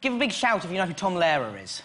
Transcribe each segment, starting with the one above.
Give a big shout if you know who Tom Lehrer is.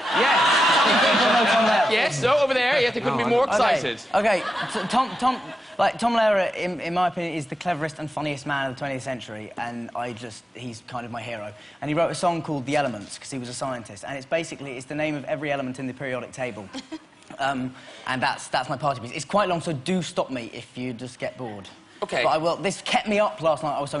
Yes. People know Tom Lehrer. Yes, so over there, yes, they couldn't be more excited. Okay, okay. So Tom, Tom, like Tom Lehrer, in, in my opinion, is the cleverest and funniest man of the 20th century, and I just, he's kind of my hero. And he wrote a song called The Elements because he was a scientist, and it's basically it's the name of every element in the periodic table. um, and that's that's my party piece. It's quite long, so do stop me if you just get bored. Okay. But I will. This kept me up last night. I was so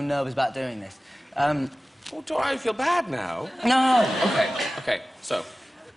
nervous about doing this. Um, Oh, do I feel bad now? no. Okay, okay, so.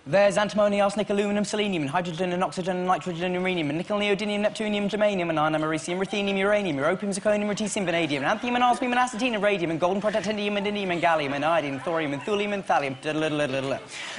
There's antimony, arsenic, aluminum, selenium, and hydrogen, and oxygen, and nitrogen, and uranium, and nickel, neodymium, neptunium, germanium, and iron, americium, ruthenium, uranium, europium, zirconium, lutetium, vanadium, and anthium, and osmium, and acetine, and radium, and golden protactinium, and indium, and gallium, and iodine, and thorium, and thulium, and thallium.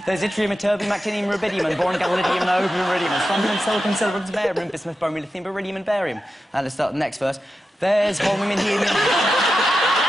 There's yttrium, and terbium, actinium, rubidium, and boron, gadolinium, and opium, and iridium, and strontium, and silicon, silver, and bismuth, bromine, lithium, beryllium, and barium. And let's start the next verse. There's holmium, and helium.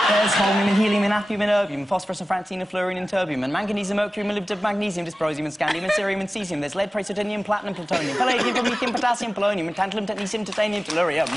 There's holmium and helium and appium and erbium, phosphorus and francine and fluorine and terbium, and manganese and mercury and molybdenum, magnesium, dysprosium and scandium and cerium and cesium. There's lead, praseodymium, platinum, plutonium, palladium, promethium, potassium, polonium, and tantalum, technetium, titanium, tellurium,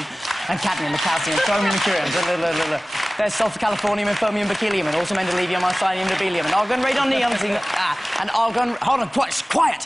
and cadmium, and calcium, chromium, and curium. There's sulfur, californium, and fermium, berkelium, and also mendelevium, arseninium, nobelium, and argon, radon, neon, zinc, ah, and argon. Hold on, quiet, quiet.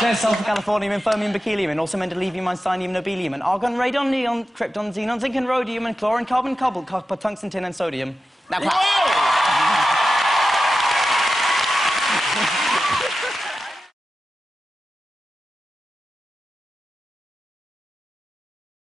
There's sulfur, californium, and fermium, berkelium, and also mendelevium, einsteinium, nobelium, and argon, radon, neon, krypton, xenon, zinc, and rhodium, and chlorine, carbon, cobalt, copper, tungsten, tin, and sodium. Now, clap.